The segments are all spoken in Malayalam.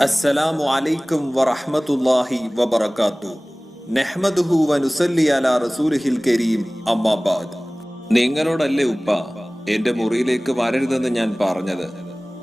അസ്സലാമു അലൈക്കും വറഹ്മത്തുള്ളാഹി വബറകാത്തു. നെഹ്മദുഹു വനുസല്ലി അലാ റസൂലിഹിൽ കരീം. അമ്മാബാദ് നിങ്ങളോടല്ലേ ഉപ്പ എന്റെ മുറിയിലേക്ക് വരരുതെന്ന് ഞാൻ പറഞ്ഞത്.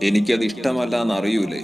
എനിക്കത് ഇഷ്ടമല്ല എന്നറിയൂലേ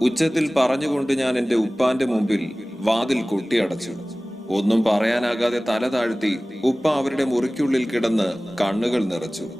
ഉച്ചത്തിൽ പറഞ്ഞുകൊണ്ട് ഞാൻ എന്റെ ഉപ്പാന്റെ മുമ്പിൽ വാതിൽ കൊട്ടിയടച്ചു. ഒന്നും പറയാനാകാതെ തല താഴ്ത്തി ഉപ്പ അവരുടെ മുറിക്കുള്ളിൽ കിടന്ന് കണ്ണുകൾ നിറച്ചു.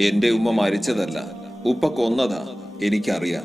എന്റെ ഉമ്മ മരിച്ചതല്ല. ഉപ്പ കൊന്നതാ. എനിക്കറിയാം.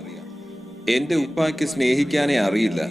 എന്റെ ഉപ്പായ്ക്ക് സ്നേഹിക്കാനേ അറിയില്ല.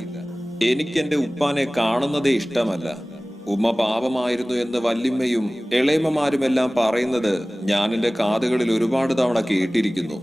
എനിക്കെന്റെ ഉപ്പാനെ കാണുന്നതേ ഇഷ്ടമല്ല. ഉമ്മ പാപമായിരുന്നു എന്ന് വല്യമ്മയും ഇളയമ്മമാരുമെല്ലാം പറയുന്നത് ഞാൻ എന്റെ കാതുകളിൽ ഒരുപാട് തവണ കേട്ടിരിക്കുന്നു.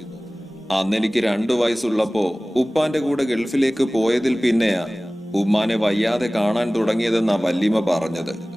അന്ന് എനിക്ക് രണ്ടു വയസ്സുള്ളപ്പോ ഉപ്പാന്റെ കൂടെ ഗൾഫിലേക്ക് പോയതിൽ പിന്നെയാ ഉമ്മാനെ വയ്യാതെ കാണാൻ തുടങ്ങിയതെന്നാ വല്യമ്മ പറഞ്ഞത്.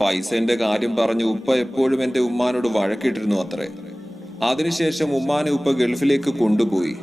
പൈസന്റെ കാര്യം പറഞ്ഞ് ഉപ്പ എപ്പോഴും എന്റെ ഉമ്മാനോട് വഴക്കിട്ടിരുന്നു അത്രേ. അതിനുശേഷം ഉമ്മാനെ ഉപ്പ ഗൾഫിലേക്ക് കൊണ്ടുപോയി.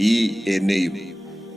ഈ എന്നെയും.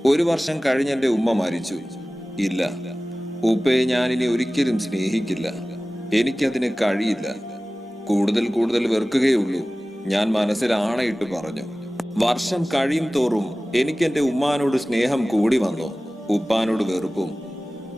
ഒരു വർഷം കഴിഞ്ഞ് എന്റെ ഉമ്മ മരിച്ചു. ഇല്ല. ഉപ്പയെ ഞാൻ ഇനി ഒരിക്കലും സ്നേഹിക്കില്ല. എനിക്കതിന് കഴിയില്ല. കൂടുതൽ കൂടുതൽ വെറുക്കുകയുള്ളൂ ഞാൻ മനസ്സിൽ ആണയിട്ട് പറഞ്ഞു. വർഷം കഴിയും തോറും എനിക്ക് എന്റെ ഉമ്മാനോട് സ്നേഹം കൂടി വന്നു. ഉപ്പാനോട് വെറുപ്പും.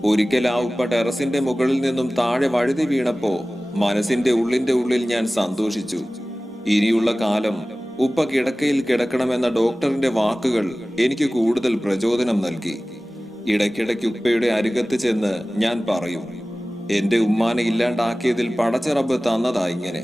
ഒരിക്കൽ ആ ഉപ്പ ടെറസിന്റെ മുകളിൽ നിന്നും താഴെ വഴുതി വീണപ്പോ മനസ്സിന്റെ ഉള്ളിന്റെ ഉള്ളിൽ ഞാൻ സന്തോഷിച്ചു. ഇനിയുള്ള കാലം ഉപ്പ കിടക്കയിൽ കിടക്കണമെന്ന ഡോക്ടറിന്റെ വാക്കുകൾ എനിക്ക് കൂടുതൽ പ്രചോദനം നൽകി. ഇടയ്ക്കിടയ്ക്ക് ഉപ്പയുടെ അരികത്ത് ചെന്ന് ഞാൻ പറയും എന്റെ ഉമ്മാനെ ഇല്ലാണ്ടാക്കിയതിൽ പടച്ചിറബ് തന്നതാ ഇങ്ങനെ.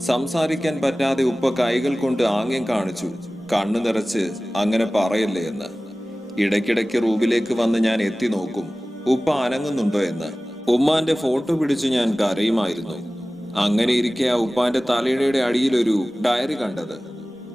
സംസാരിക്കാൻ പറ്റാതെ ഉപ്പ കൈകൾ കൊണ്ട് ആംഗ്യം കാണിച്ചു കണ്ണു നിറച്ച് അങ്ങനെ പറയല്ലേ എന്ന്. ഇടയ്ക്കിടയ്ക്ക് റൂമിലേക്ക് വന്ന് ഞാൻ എത്തി നോക്കും. ഉപ്പ അനങ്ങുന്നുണ്ടോ എന്ന്. ഉമ്മാന്റെ ഫോട്ടോ പിടിച്ച് ഞാൻ കരയുമായിരുന്നു. അങ്ങനെ ഇരിക്കെ ആ ഉപ്പാന്റെ തലയുടെ അടിയിലൊരു ഡയറി കണ്ടത്.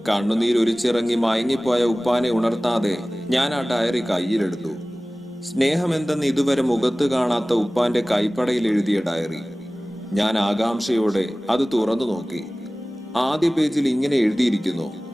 കണ്ണുനീരൊരിച്ചിറങ്ങി മയങ്ങിപ്പോയ ഉപ്പാനെ ഉണർത്താതെ ഞാൻ ആ ഡയറി കയ്യിലെടുത്തു. സ്നേഹം സ്നേഹമെന്തെന്ന് ഇതുവരെ മുഖത്ത് കാണാത്ത ഉപ്പാന്റെ കൈപ്പടയിൽ എഴുതിയ ഡയറി. ഞാൻ ആകാംക്ഷയോടെ അത് തുറന്നു നോക്കി. ആദ്യ പേജിൽ ഇങ്ങനെ എഴുതിയിരിക്കുന്നു.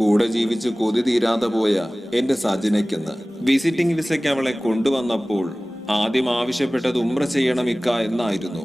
കൂടെ ജീവിച്ച് കൊതി തീരാതെ പോയ എന്റെ സജിനയ്ക്കെന്ന്. വിസിറ്റിംഗ് വിസയ്ക്ക് അവളെ കൊണ്ടുവന്നപ്പോൾ ആദ്യം ആവശ്യപ്പെട്ടത് ഉമ്ര ചെയ്യണം ഇക്ക എന്നായിരുന്നു.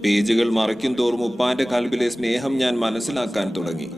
പേജുകൾ മറയ്ക്കും തോറും ഉപ്പാന്റെ കൽബിലെ സ്നേഹം ഞാൻ മനസ്സിലാക്കാൻ തുടങ്ങി.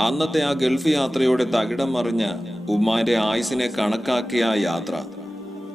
അന്നത്തെ ആ ഗൾഫ് യാത്രയോടെ തകിടം മറിഞ്ഞ ഉമ്മാന്റെ ആയുസിനെ കണക്കാക്കിയ ആ യാത്ര.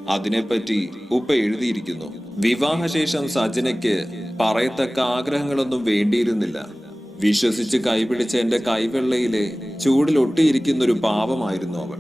അതിനെപ്പറ്റി ഉപ്പ എഴുതിയിരിക്കുന്നു. വിവാഹശേഷം സജനയ്ക്ക് പറയത്തക്ക ആഗ്രഹങ്ങളൊന്നും വേണ്ടിയിരുന്നില്ല. വിശ്വസിച്ച് കൈപിടിച്ച എന്റെ കൈവെള്ളയിലെ ചൂടിലൊട്ടിയിരിക്കുന്ന ഒരു പാവമായിരുന്നു അവൾ.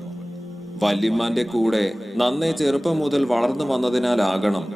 വല്യമ്മാന്റെ കൂടെ നന്നേ ചെറുപ്പം മുതൽ വളർന്നു വന്നതിനാലാകണം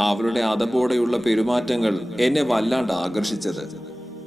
അവളുടെ അതപോടെയുള്ള പെരുമാറ്റങ്ങൾ എന്നെ വല്ലാണ്ട് ആകർഷിച്ചത്.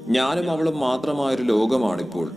ഞാനും അവളും മാത്രമായൊരു ലോകമാണിപ്പോൾ.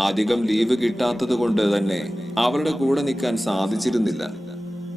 അധികം ലീവ് കിട്ടാത്തത് കൊണ്ട് തന്നെ അവളുടെ കൂടെ നിൽക്കാൻ സാധിച്ചിരുന്നില്ല.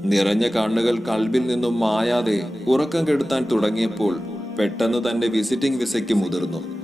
നിറഞ്ഞ കണ്ണുകൾ കൽബിൽ നിന്നും മായാതെ ഉറക്കം കെടുത്താൻ തുടങ്ങിയപ്പോൾ പെട്ടെന്ന് തന്റെ വിസിറ്റിംഗ് വിസയ്ക്ക് മുതിർന്നു.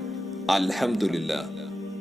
അൽഹംദുലില്ല.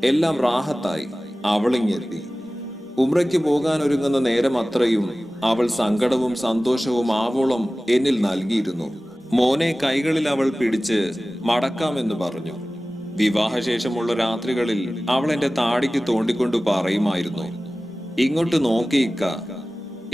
എല്ലാം റാഹത്തായി. അവളിങ്ങെത്തി ഉമ്രയ്ക്ക് പോകാൻ ഒരുങ്ങുന്ന നേരം അത്രയും അവൾ സങ്കടവും സന്തോഷവും ആവോളം എന്നിൽ നൽകിയിരുന്നു. മോനെ കൈകളിൽ അവൾ പിടിച്ച് മടക്കാമെന്ന് പറഞ്ഞു. വിവാഹശേഷമുള്ള രാത്രികളിൽ അവൾ എന്റെ താടിക്ക് തോണ്ടിക്കൊണ്ട് പറയുമായിരുന്നു. ഇങ്ങോട്ട് നോക്കിയിക്ക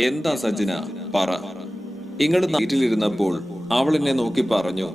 എന്താ സജ്ജന? പറ. ഇങ്ങോട്ട് നീറ്റിലിരുന്നപ്പോൾ അവൾ എന്നെ നോക്കി പറഞ്ഞു.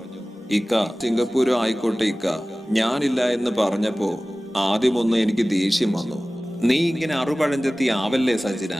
ഇക്ക സിംഗപ്പൂരോ ആയിക്കോട്ടെ ഇക്ക. ഞാനില്ല എന്ന് പറഞ്ഞപ്പോ ആദ്യമൊന്ന് എനിക്ക് ദേഷ്യം വന്നു. നീ ഇങ്ങനെ അറുപഴഞ്ചെത്തി ആവല്ലേ സജിന?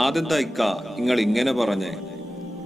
അതെന്താ ഇക്ക നിങ്ങൾ ഇങ്ങനെ പറഞ്ഞേ?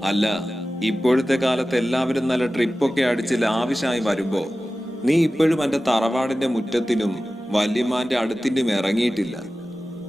അല്ല ഇപ്പോഴത്തെ കാലത്ത് എല്ലാവരും നല്ല ട്രിപ്പൊക്കെ അടിച്ച് ലാവിശായി വരുമ്പോ നീ ഇപ്പോഴും എന്റെ തറവാടിന്റെ മുറ്റത്തിനും വല്യമാന്റെ അടുത്തിനും ഇറങ്ങിയിട്ടില്ല.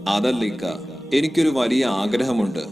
അതല്ല ഇക്ക എനിക്കൊരു വലിയ ആഗ്രഹമുണ്ട്.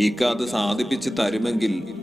ഇക്ക അത് സാധിപ്പിച്ച് തരുമെങ്കിൽ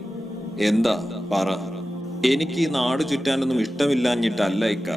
എന്താ പറ. എനിക്ക് ഈ നാട് ചുറ്റാനൊന്നും ഇഷ്ടമില്ലാഞ്ഞിട്ടല്ല ഇക്ക.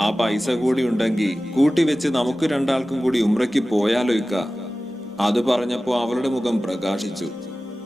ആ പൈസ കൂടി ഉണ്ടെങ്കിൽ കൂട്ടിവെച്ച് നമുക്ക് രണ്ടാൾക്കും കൂടി ഉമ്രയ്ക്ക് പോയാലോ ഇക്ക. അത് പറഞ്ഞപ്പോ അവളുടെ മുഖം പ്രകാശിച്ചു.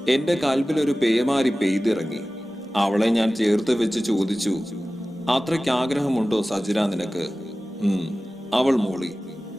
എന്റെ കാൽപ്പിൽ ഒരു പേമാരി പെയ്തിറങ്ങി. അവളെ ഞാൻ ചേർത്ത് വെച്ച് ചോദിച്ചു അത്രയ്ക്ക് ആഗ്രഹമുണ്ടോ സജിര നിനക്ക്? ഉം അവൾ മൂളി.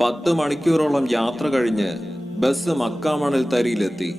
പത്ത് മണിക്കൂറോളം യാത്ര കഴിഞ്ഞ് ബസ് മക്കാമണൽ തരിയിലെത്തി.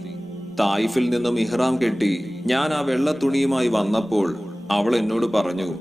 തായിഫിൽ നിന്നും ഇഹ്റാം കെട്ടി ഞാൻ ആ വെള്ള തുണിയുമായി വന്നപ്പോൾ അവൾ എന്നോട് പറഞ്ഞു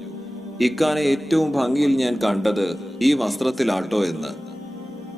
ഇക്കാനെ ഏറ്റവും ഭംഗിയിൽ ഞാൻ കണ്ടത് ഈ വസ്ത്രത്തിലാട്ടോ എന്ന്.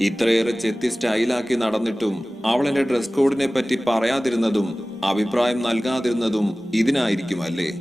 ഇത്രയേറെ ചെത്തി സ്റ്റൈലാക്കി നടന്നിട്ടും അവൾ എന്റെ ഡ്രസ് കോഡിനെ പറ്റി പറയാതിരുന്നതും അഭിപ്രായം നൽകാതിരുന്നതും ഇതിനായിരിക്കും അല്ലേ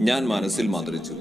ഞാൻ മനസ്സിൽ മന്ത്രിച്ചു.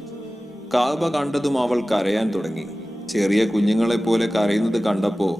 കാബ കണ്ടതും അവൾ കരയാൻ തുടങ്ങി. ചെറിയ കുഞ്ഞുങ്ങളെ പോലെ കരയുന്നത് കണ്ടപ്പോ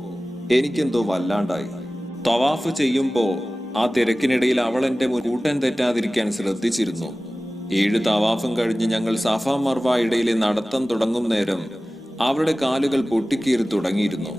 എനിക്കെന്തോ വല്ലാണ്ടായി. തവാഫ് ചെയ്യുമ്പോ ആ തിരക്കിനിടയിൽ അവൾ എന്റെ കൂട്ടൻ തെറ്റാതിരിക്കാൻ ശ്രദ്ധിച്ചിരുന്നു. ഏഴ് തവാഫും കഴിഞ്ഞ് ഞങ്ങൾ സഫ മർവ ഇടയിലെ നടത്തം തുടങ്ങും നേരം അവളുടെ കാലുകൾ പൊട്ടിക്കീറി തുടങ്ങിയിരുന്നു.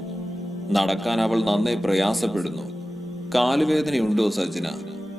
നടക്കാൻ അവൾ നന്നേ പ്രയാസപ്പെടുന്നു. കാലുവേദനയുണ്ടോ സജിന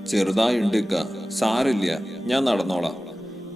ചെറുതായി ഉണ്ടിക്ക സാരില്ല ഞാൻ നടന്നോളാം.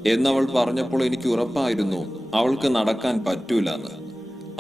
എന്നവൾ പറഞ്ഞപ്പോൾ എനിക്ക് ഉറപ്പായിരുന്നു അവൾക്ക് നടക്കാൻ പറ്റൂല എന്ന്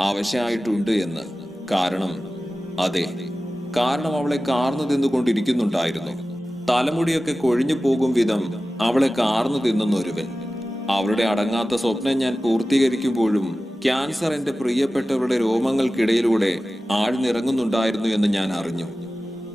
ആവശ്യമായിട്ടുണ്ട് എന്ന്. കാരണം അതെ. കാരണം അവളെ കാർന്നു തിന്നുകൊണ്ടിരിക്കുന്നുണ്ടായിരുന്നു. തലമുടിയൊക്കെ കൊഴിഞ്ഞു പോകും വിധം അവളെ കാർന്നു തിന്നുന്ന ഒരുവൻ. അവളുടെ അടങ്ങാത്ത സ്വപ്നം ഞാൻ പൂർത്തീകരിക്കുമ്പോഴും ക്യാൻസർ എന്റെ പ്രിയപ്പെട്ടവരുടെ രോമങ്ങൾക്കിടയിലൂടെ ആഴ്ന്നിറങ്ങുന്നുണ്ടായിരുന്നു എന്ന് ഞാൻ അറിഞ്ഞു.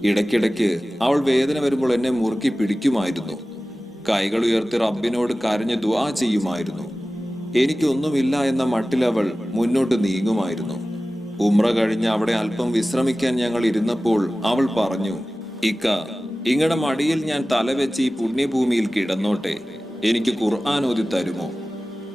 ഇടയ്ക്കിടയ്ക്ക് അവൾ വേദന വരുമ്പോൾ എന്നെ മുറുക്കി പിടിക്കുമായിരുന്നു. കൈകൾ ഉയർത്തി റബ്ബിനോട് കരഞ്ഞ് ദുആ ചെയ്യുമായിരുന്നു. എനിക്കൊന്നുമില്ല എന്ന മട്ടിൽ അവൾ മുന്നോട്ട് നീങ്ങുമായിരുന്നു. ഉമ്ര കഴിഞ്ഞ് അവിടെ അല്പം വിശ്രമിക്കാൻ ഞങ്ങൾ ഇരുന്നപ്പോൾ അവൾ പറഞ്ഞു ഇക്ക ഇങ്ങടെ മടിയിൽ ഞാൻ തലവെച്ച് ഈ പുണ്യഭൂമിയിൽ കിടന്നോട്ടെ. എനിക്ക് ഖുർആൻ ഓതി തരുമോ?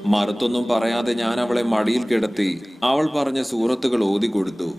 മറുത്തൊന്നും പറയാതെ ഞാൻ അവളെ മടിയിൽ കിടത്തി അവൾ പറഞ്ഞ സൂറത്തുകൾ ഓതി കൊടുത്തു.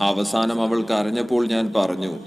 അവസാനം അവൾ കരഞ്ഞപ്പോൾ ഞാൻ പറഞ്ഞു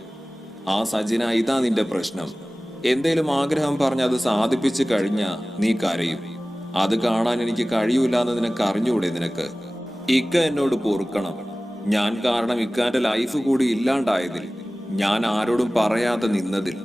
ആ സജിന ഇതാ നിന്റെ പ്രശ്നം. എന്തേലും ആഗ്രഹം പറഞ്ഞ് അത് സാധിപ്പിച്ചു കഴിഞ്ഞ നീ കരയും. അത് കാണാൻ എനിക്ക് കഴിയൂല എന്ന് നിനക്ക് അറിഞ്ഞൂടെ നിനക്ക്? ഇക്ക എന്നോട് പൊറുക്കണം. ഞാൻ കാരണം ഇക്കാന്റെ ലൈഫ് കൂടി ഇല്ലാണ്ടായതിൽ ഞാൻ ആരോടും പറയാതെ നിന്നതിൽ.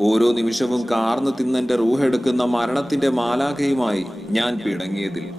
ഓരോ നിമിഷവും കാർന്നു തിന്നെന്റെ റൂഹെടുക്കുന്ന മരണത്തിന്റെ മാലാഖയുമായി ഞാൻ പിടങ്ങിയതിൽ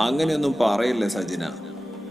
അങ്ങനെയൊന്നും പറയല്ലേ സജിന?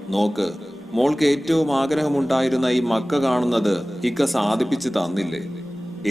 നോക്ക് മോൾക്ക് ഏറ്റവും ആഗ്രഹമുണ്ടായിരുന്ന ഈ മക്ക കാണുന്നത് ഇക്ക സാധിപ്പിച്ചു തന്നില്ലേ?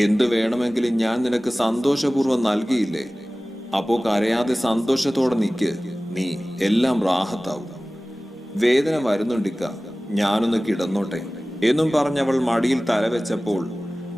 എന്തു വേണമെങ്കിലും ഞാൻ നിനക്ക് സന്തോഷപൂർവം നൽകിയില്ലേ? അപ്പോ കരയാതെ സന്തോഷത്തോടെ നിൽക്ക് നീ എല്ലാം റാഹത്താവും. വേദന വരുന്നുണ്ടിക്ക. ഞാനൊന്ന് കിടന്നോട്ടെ. എന്നും പറഞ്ഞവൾ മടിയിൽ തലവെച്ചപ്പോൾ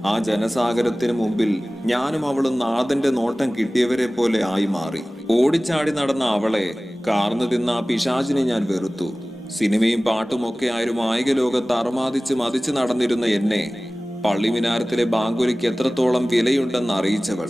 ആ ജനസാഗരത്തിനു മുമ്പിൽ ഞാനും അവളും നാഥന്റെ നോട്ടം കിട്ടിയവരെ പോലെ ആയി മാറി. ഓടിച്ചാടി നടന്ന അവളെ കാർന്നു തിന്ന പിശാചിനെ ഞാൻ വെറുത്തു. സിനിമയും പാട്ടും ഒക്കെ ആയൊരു മായിക ലോകത്ത് അറുമാതിച്ച് മതിച്ച് നടന്നിരുന്ന എന്നെ പള്ളിമിനാരത്തിലെ ബാങ്കുലിക്ക് എത്രത്തോളം വിലയുണ്ടെന്ന് അറിയിച്ചവൾ.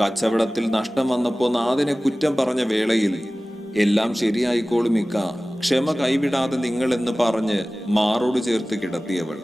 കച്ചവടത്തിൽ നഷ്ടം വന്നപ്പോ നാഥനെ കുറ്റം പറഞ്ഞ വേളയിൽ എല്ലാം ശരിയായിക്കോളും ഇക്ക. ക്ഷമ കൈവിടാതെ നിങ്ങൾ എന്ന് പറഞ്ഞ് മാറോട് ചേർത്ത് കിടത്തിയവൾ.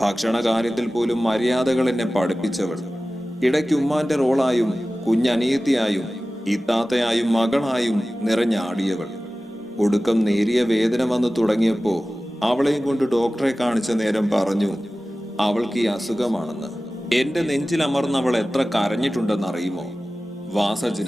ഭക്ഷണ കാര്യത്തിൽ പോലും മര്യാദകൾ എന്നെ പഠിപ്പിച്ചവൾ. ഇടയ്ക്ക് ഉമ്മാന്റെ റോളായും കുഞ്ഞനിയത്തിയായും ഇത്താത്തയായും മകളായും നിറഞ്ഞാടിയവൾ. ഒടുക്കം നേരിയ വേദന വന്നു തുടങ്ങിയപ്പോ അവളെയും കൊണ്ട് ഡോക്ടറെ കാണിച്ച നേരം പറഞ്ഞു അവൾക്ക് ഈ അസുഖമാണെന്ന്. എന്റെ അവൾ എത്ര കരഞ്ഞിട്ടുണ്ടെന്നറിയുമോ? വാസജന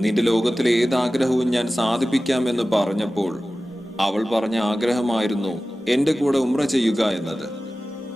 നിന്റെ ലോകത്തിലെ ഏതാഗ്രഹവും ഞാൻ സാധിപ്പിക്കാമെന്ന് പറഞ്ഞപ്പോൾ അവൾ പറഞ്ഞ ആഗ്രഹമായിരുന്നു എന്റെ കൂടെ ഉമ്ര ചെയ്യുക എന്നത്.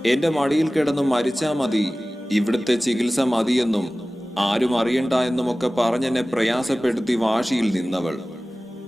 എന്റെ മടിയിൽ കിടന്ന് മരിച്ചാ മതി. ഇവിടുത്തെ ചികിത്സ മതിയെന്നും ആരും അറിയണ്ട എന്നുമൊക്കെ പറഞ്ഞെന്നെ പ്രയാസപ്പെടുത്തി വാശിയിൽ നിന്നവൾ.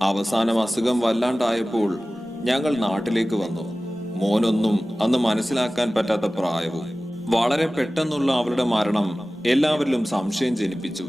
അവസാനം അസുഖം വല്ലാണ്ടായപ്പോൾ ഞങ്ങൾ നാട്ടിലേക്ക് വന്നു. മോനൊന്നും അന്ന് മനസ്സിലാക്കാൻ പറ്റാത്ത പ്രായവും. വളരെ പെട്ടെന്നുള്ള അവരുടെ മരണം എല്ലാവരിലും സംശയം ജനിപ്പിച്ചു.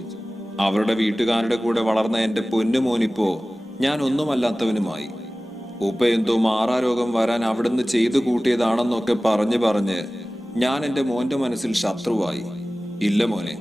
അവരുടെ വീട്ടുകാരുടെ കൂടെ വളർന്ന എന്റെ പൊന്നുമോനിപ്പോ ഞാൻ ഒന്നുമല്ലാത്തവനുമായി. ഉപ്പ എന്തോ മാറാരോഗം വരാൻ അവിടുന്ന് ചെയ്തു കൂട്ടിയതാണെന്നൊക്കെ പറഞ്ഞു പറഞ്ഞ് ഞാൻ എന്റെ മോന്റെ മനസ്സിൽ ശത്രുവായി. ഇല്ല മോനെ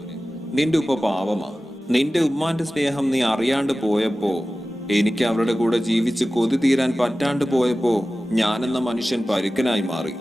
നിന്റെ ഉപ്പ പാവമാ. നിന്റെ ഉമ്മാന്റെ സ്നേഹം നീ അറിയാണ്ട് പോയപ്പോ എനിക്ക് അവരുടെ കൂടെ ജീവിച്ച് കൊതി തീരാൻ പറ്റാണ്ട് പോയപ്പോ ഞാനെന്ന മനുഷ്യൻ പരുക്കനായി മാറി.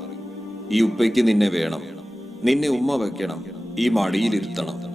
ഈ ഉപ്പയ്ക്ക് നിന്നെ വേണം. നിന്നെ ഉമ്മ വെക്കണം. ഈ മടിയിലിരുത്തണം.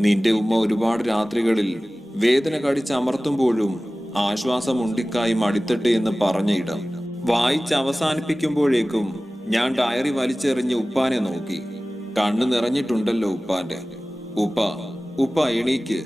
നിന്റെ ഉമ്മ ഒരുപാട് രാത്രികളിൽ വേദന കടിച്ച് അമർത്തുമ്പോഴും ആശ്വാസം ഉണ്ടിക്കായി മടിത്തട്ടെ എന്ന് പറഞ്ഞ ഇടം. വായിച്ച് അവസാനിപ്പിക്കുമ്പോഴേക്കും ഞാൻ ഡയറി വലിച്ചെറിഞ്ഞ് ഉപ്പാനെ നോക്കി. കണ്ണു നിറഞ്ഞിട്ടുണ്ടല്ലോ ഉപ്പാന്റെ. ഉപ്പ ഉപ്പ എണീക്ക്.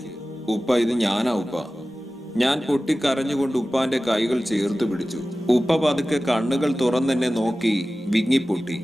ഉപ്പ ഇത് ഞാനാ ഉപ്പ. ഞാൻ പൊട്ടിക്കരഞ്ഞുകൊണ്ട് ഉപ്പാന്റെ കൈകൾ ചേർത്ത് പിടിച്ചു. ഉപ്പ പതുക്കെ കണ്ണുകൾ തുറന്നെന്നെ നോക്കി വിങ്ങിപ്പൊട്ടി.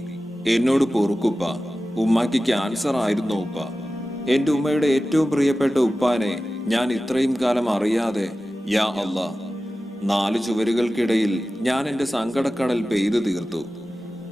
എന്നോട് പൊറുക്കുപ്പ ഉമ്മയ്ക്ക് ക്യാൻസർ ആയിരുന്നു ഉപ്പ. എന്റെ ഉമ്മയുടെ ഏറ്റവും പ്രിയപ്പെട്ട ഉപ്പാനെ ഞാൻ ഇത്രയും കാലം അറിയാതെ യാ അല്ല നാല് ചുവരുകൾക്കിടയിൽ ഞാൻ എന്റെ സങ്കടക്കടൽ പെയ്തു തീർത്തു.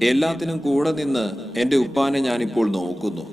എല്ലാത്തിനും കൂടെ നിന്ന് എന്റെ ഉപ്പാനെ ഞാനിപ്പോൾ നോക്കുന്നു.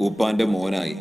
ഉപ്പാന്റെ മോനായി.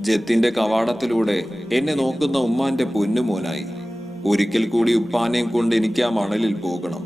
ജത്തിന്റെ കവാടത്തിലൂടെ എന്നെ നോക്കുന്ന ഉമ്മാന്റെ പൊന്നുമോനായി ഒരിക്കൽ കൂടി ഉപ്പാനെയും കൊണ്ട് എനിക്ക് ആ മണലിൽ പോകണം.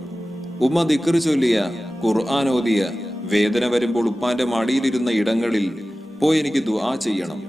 ഉമ്മ ദിക്കറ് ചൊല്ലിയ ഖുർആൻ ഓതിയ വേദന വരുമ്പോൾ ഉപ്പാന്റെ മടിയിലിരുന്ന ഇടങ്ങളിൽ പോയി എനിക്ക് ദുആ ചെയ്യണം.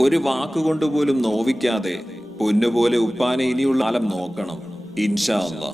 ഒരു വാക്കുകൊണ്ടുപോലും നോവിക്കാതെ പൊന്നുപോലെ ഉപ്പാനെ ഇനിയുള്ള കാലം നോക്കണം ഇൻഷാ അല്ല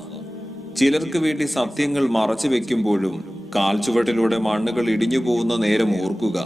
ചിലർക്ക് വേണ്ടി സത്യങ്ങൾ മറച്ചു വെക്കുമ്പോഴും കാൽച്ചുവട്ടിലൂടെ മണ്ണുകൾ ഇടിഞ്ഞു പോകുന്ന നേരം ഓർക്കുക.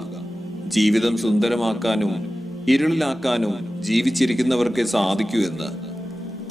ജീവിതം സുന്ദരമാക്കാനും ഇരുളിലാക്കാനും ജീവിച്ചിരിക്കുന്നവർക്ക് സാധിക്കൂ എന്ന്.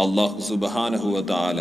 അള്ളാഹു സുബഹാനഹുവ താല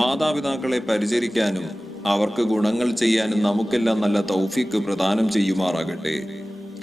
മാതാപിതാക്കളെ പരിചരിക്കാനും അവർക്ക് ഗുണങ്ങൾ ചെയ്യാനും നമുക്കെല്ലാം നല്ല തൗഫീക്ക് പ്രദാനം ചെയ്യുമാറാകട്ടെ.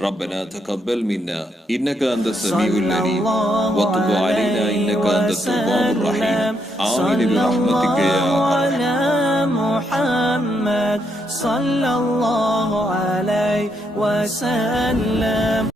ربنا تقبل منا. إنك أنت السميع العليم. وتب علينا. إنك أنت التواب الرحيم. آمين برحمتك يا أرحم. على محمد. صلى الله عليه وسلم.